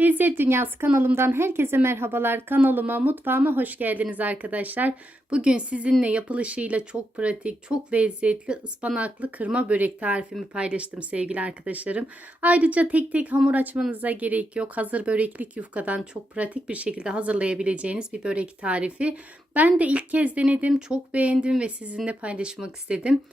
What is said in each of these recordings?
Lezzet Dünyası kanalımdan herkese merhabalar. Kanalıma, mutfağıma hoş geldiniz arkadaşlar. Bugün sizinle yapılışıyla çok pratik, çok lezzetli ıspanaklı kırma börek tarifimi paylaştım sevgili arkadaşlarım. Ayrıca tek tek hamur açmanıza gerek yok. Hazır böreklik yufkadan çok pratik bir şekilde hazırlayabileceğiniz bir börek tarifi. Ben de ilk kez denedim, çok beğendim ve sizinle paylaşmak istedim.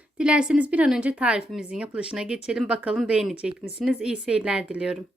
Dilerseniz bir an önce tarifimizin yapılışına geçelim. Bakalım beğenecek misiniz? İyi seyirler diliyorum.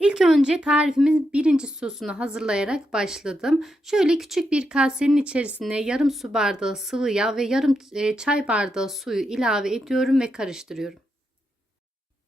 İlk önce tarifimin birinci sosunu hazırlayarak başladım. Şöyle küçük bir kasenin içerisine yarım su bardağı sıvı yağ ve yarım e, çay bardağı suyu ilave ediyorum ve karıştırıyorum.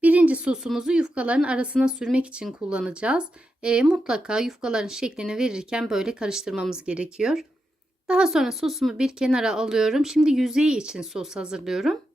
Birinci sosumuzu yufkaların arasına sürmek için kullanacağız. E, mutlaka yufkaların şeklini verirken böyle karıştırmamız gerekiyor. Daha sonra sosumu bir kenara alıyorum. Şimdi yüzeyi için sos hazırlıyorum.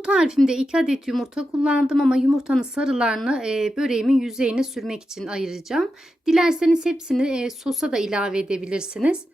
Bu tarifimde 2 adet yumurta kullandım ama yumurtanın sarılarını e, böreğimin yüzeyine sürmek için ayıracağım. Dilerseniz hepsini e, sosa da ilave edebilirsiniz.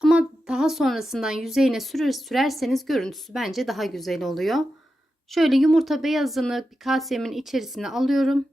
Ama daha sonrasından yüzeyine sürür, sürerseniz görüntüsü bence daha güzel oluyor. Şöyle yumurta beyazını bir kasemin içerisine alıyorum.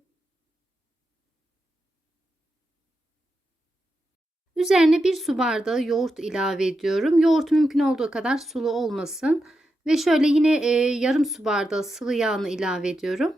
Üzerine bir su bardağı yoğurt ilave ediyorum. Yoğurt mümkün olduğu kadar sulu olmasın. Ve şöyle yine e, yarım su bardağı sıvı yağını ilave ediyorum.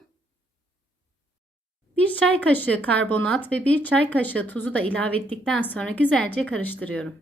Bir çay kaşığı karbonat ve bir çay kaşığı tuzu da ilave ettikten sonra güzelce karıştırıyorum.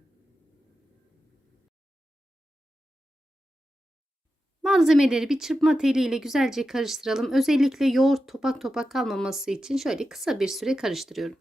Malzemeleri bir çırpma teliyle güzelce karıştıralım. Özellikle yoğurt topak topak kalmaması için şöyle kısa bir süre karıştırıyorum.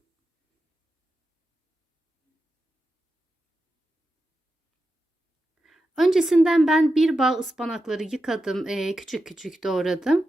Öncesinden ben bir bağ ıspanakları yıkadım. E, küçük küçük doğradım.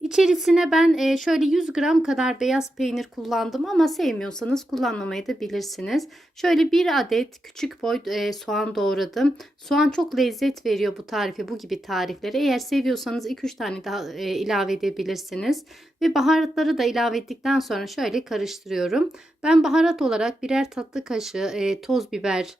İçerisine ben e, şöyle 100 gram kadar beyaz peynir kullandım ama sevmiyorsanız kullanmamayı da bilirsiniz. Şöyle bir adet küçük boy e, soğan doğradım. Soğan çok lezzet veriyor bu tarife bu gibi tariflere. Eğer seviyorsanız 2-3 tane daha ilave edebilirsiniz. Ve baharatları da ilave ettikten sonra şöyle karıştırıyorum. Ben baharat olarak birer tatlı kaşığı toz biber,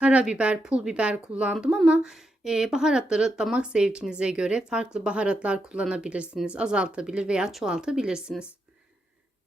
karabiber, pul biber kullandım ama e, baharatları damak zevkinize göre farklı baharatlar kullanabilirsiniz. Azaltabilir veya çoğaltabilirsiniz.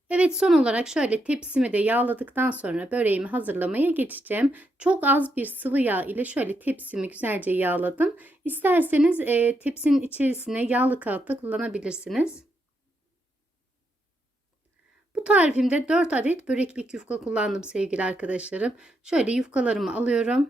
Evet son olarak şöyle tepsimi de yağladıktan sonra böreğimi hazırlamaya geçeceğim. Çok az bir sıvı yağ ile şöyle tepsimi güzelce yağladım. İsterseniz e, tepsinin içerisine yağlı kağıt da kullanabilirsiniz. Bu tarifimde 4 adet böreklik yufka kullandım sevgili arkadaşlarım. Şöyle yufkalarımı alıyorum.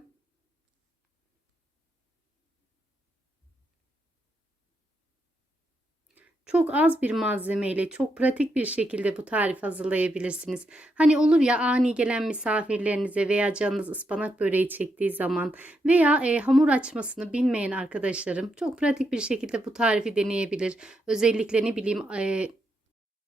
Çok az bir malzemeyle çok pratik bir şekilde bu tarif hazırlayabilirsiniz. Hani olur ya ani gelen misafirlerinize veya canınız ıspanak böreği çektiği zaman veya e, hamur açmasını bilmeyen arkadaşlarım çok pratik bir şekilde bu tarifi deneyebilir. Özellikle ne bileyim e,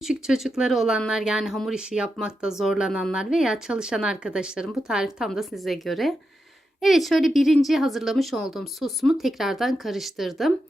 Küçük çocukları olanlar yani hamur işi yapmakta zorlananlar veya çalışan arkadaşlarım bu tarif tam da size göre. Evet şöyle birinci hazırlamış olduğum sosumu tekrardan karıştırdım.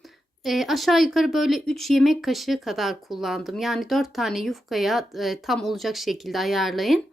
E, aşağı yukarı böyle 3 yemek kaşığı kadar kullandım. Yani 4 tane yufkaya e, tam olacak şekilde ayarlayın.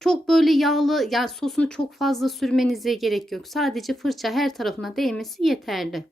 Çok böyle yağlı yani sosunu çok fazla sürmenize gerek yok. Sadece fırça her tarafına değmesi yeterli.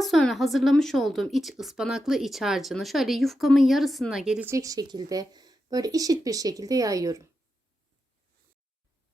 Daha sonra hazırlamış olduğum iç ıspanaklı iç harcını şöyle yufkamın yarısına gelecek şekilde böyle eşit bir şekilde yayıyorum.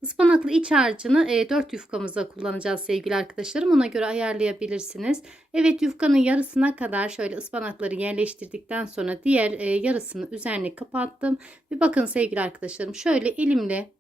Ispanaklı iç harcını e, 4 yufkamıza kullanacağız sevgili arkadaşlarım. Ona göre ayarlayabilirsiniz. Evet yufkanın yarısına kadar şöyle ıspanakları yerleştirdikten sonra diğer e, yarısını üzerine kapattım. Ve bakın sevgili arkadaşlarım şöyle elimle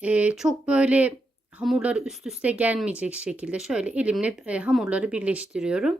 e, çok böyle hamurları üst üste gelmeyecek şekilde şöyle elimle e, hamurları birleştiriyorum.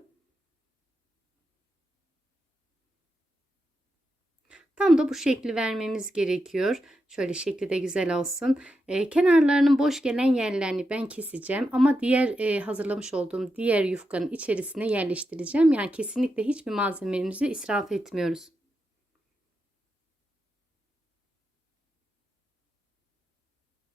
Tam da bu şekli vermemiz gerekiyor. Şöyle şekli de güzel olsun. E, kenarlarının boş gelen yerlerini ben keseceğim. Ama diğer e, hazırlamış olduğum diğer yufkanın içerisine yerleştireceğim. Yani kesinlikle hiçbir malzememizi israf etmiyoruz.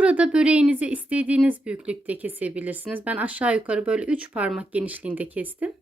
Burada böreğinizi istediğiniz büyüklükte kesebilirsiniz. Ben aşağı yukarı böyle 3 parmak genişliğinde kestim.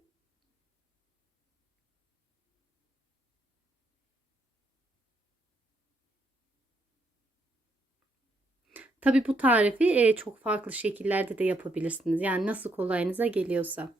Tabi bu tarifi e, çok farklı şekillerde de yapabilirsiniz. Yani nasıl kolayınıza geliyorsa.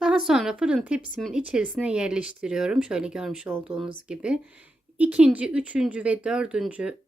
Daha sonra fırın tepsimin içerisine yerleştiriyorum. Şöyle görmüş olduğunuz gibi. İkinci, üçüncü ve dördüncü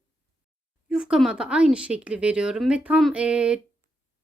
yufkama da aynı şekli veriyorum ve tam e,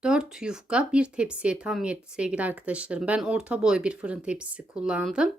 4 yufka bir tepsiye tam yetti sevgili arkadaşlarım. Ben orta boy bir fırın tepsisi kullandım.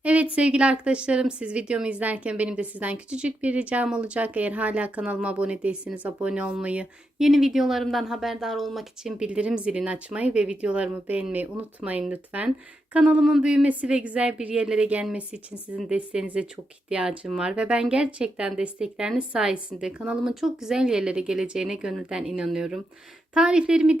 Evet sevgili arkadaşlarım siz videomu izlerken benim de sizden küçücük bir ricam olacak. Eğer hala kanalıma abone değilseniz abone olmayı, yeni videolarımdan haberdar olmak için bildirim zilini açmayı ve videolarımı beğenmeyi unutmayın lütfen. Kanalımın büyümesi ve güzel bir yerlere gelmesi için sizin desteğinize çok ihtiyacım var. Ve ben gerçekten destekleriniz sayesinde kanalımın çok güzel yerlere geleceğine gönülden inanıyorum. Tariflerimi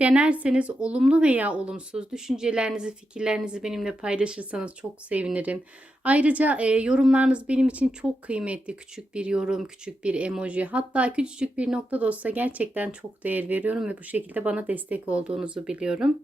denerseniz olumlu veya olumsuz düşüncelerinizi, fikirlerinizi benimle paylaşırsanız çok sevinirim. Ayrıca e, yorumlarınız benim için çok kıymetli. Küçük bir yorum, küçük bir emoji, hatta küçücük bir nokta da olsa gerçekten çok değer veriyorum ve bu şekilde bana destek olduğunuzu biliyorum.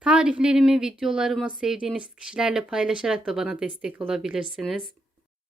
Tariflerimi, videolarımı sevdiğiniz kişilerle paylaşarak da bana destek olabilirsiniz.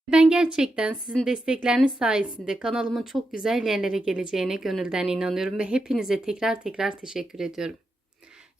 Ben gerçekten sizin destekleriniz sayesinde kanalımın çok güzel yerlere geleceğine gönülden inanıyorum ve hepinize tekrar tekrar teşekkür ediyorum.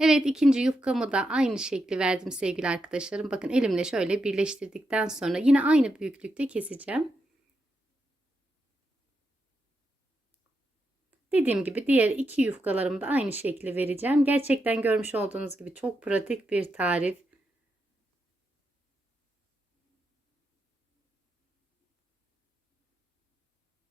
Evet ikinci yufkamı da aynı şekli verdim sevgili arkadaşlarım. Bakın elimle şöyle birleştirdikten sonra yine aynı büyüklükte keseceğim. Dediğim gibi diğer iki yufkalarımı da aynı şekli vereceğim. Gerçekten görmüş olduğunuz gibi çok pratik bir tarif.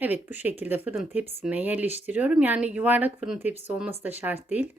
Evet bu şekilde fırın tepsime yerleştiriyorum. Yani yuvarlak fırın tepsisi olması da şart değil.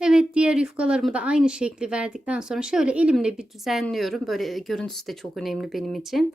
Evet diğer yufkalarımı da aynı şekli verdikten sonra şöyle elimle bir düzenliyorum. Böyle görüntüsü de çok önemli benim için.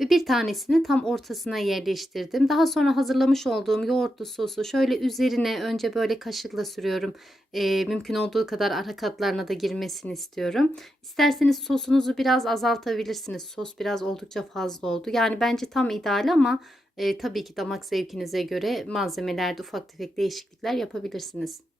Ve bir tanesini tam ortasına yerleştirdim. Daha sonra hazırlamış olduğum yoğurtlu sosu şöyle üzerine önce böyle kaşıkla sürüyorum. Ee, mümkün olduğu kadar ara katlarına da girmesini istiyorum. İsterseniz sosunuzu biraz azaltabilirsiniz. Sos biraz oldukça fazla oldu. Yani bence tam ideal ama e, tabii ki damak zevkinize göre malzemelerde ufak tefek değişiklikler yapabilirsiniz.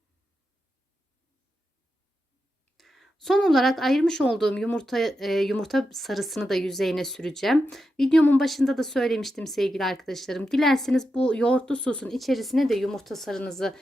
Son olarak ayırmış olduğum yumurta e, yumurta sarısını da yüzeyine süreceğim. Videomun başında da söylemiştim sevgili arkadaşlarım. Dilerseniz bu yoğurtlu sosun içerisine de yumurta sarınızı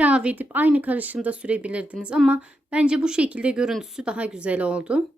ilave edip aynı karışımda sürebilirdiniz ama bence bu şekilde görüntüsü daha güzel oldu.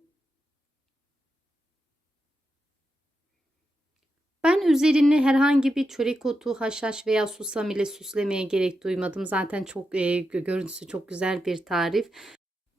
Ben üzerini herhangi bir çörek otu, haşhaş veya susam ile süslemeye gerek duymadım. Zaten çok e, görüntüsü çok güzel bir tarif.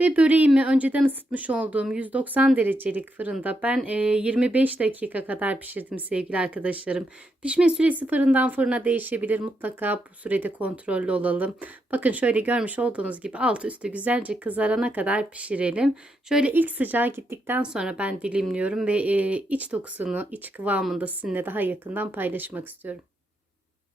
Ve böreğimi önceden ısıtmış olduğum 190 derecelik fırında ben 25 dakika kadar pişirdim sevgili arkadaşlarım. Pişme süresi fırından fırına değişebilir. Mutlaka bu sürede kontrollü olalım. Bakın şöyle görmüş olduğunuz gibi altı üstü güzelce kızarana kadar pişirelim. Şöyle ilk sıcağı gittikten sonra ben dilimliyorum ve iç dokusunu, iç kıvamını da sizinle daha yakından paylaşmak istiyorum.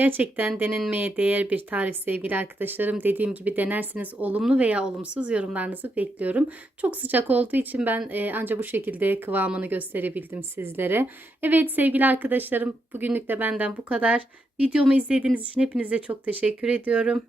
Gerçekten denenmeye değer bir tarif sevgili arkadaşlarım. Dediğim gibi denerseniz olumlu veya olumsuz yorumlarınızı bekliyorum. Çok sıcak olduğu için ben e, ancak bu şekilde kıvamını gösterebildim sizlere. Evet sevgili arkadaşlarım bugünlük de benden bu kadar. Videomu izlediğiniz için hepinize çok teşekkür ediyorum.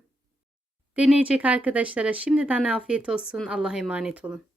Deneyecek arkadaşlara şimdiden afiyet olsun. Allah'a emanet olun.